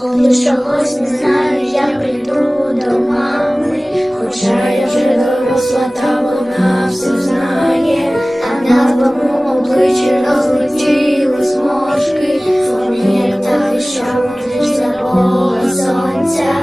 Коли чогось не знаю, я прийду до мами, хоча я вже доросла, та вона все знає, а на твоєму обличчі розлетіли зморшки, вони так що вони забула сонця,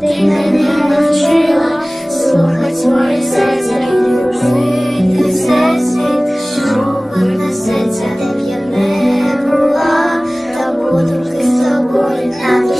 ти мене навчила слухати своє серце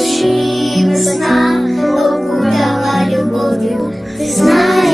душі весна, окутала любов'ю. Ти знаєш,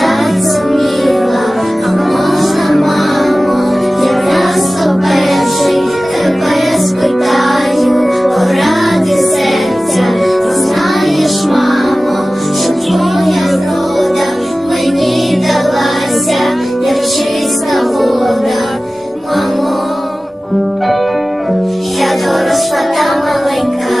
я доросла та маленька,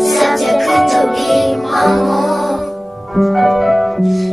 завдяки тобі, мамо,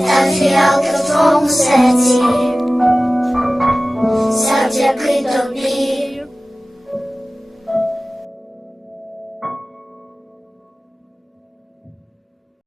та фіалка в твоєму серці, завдяки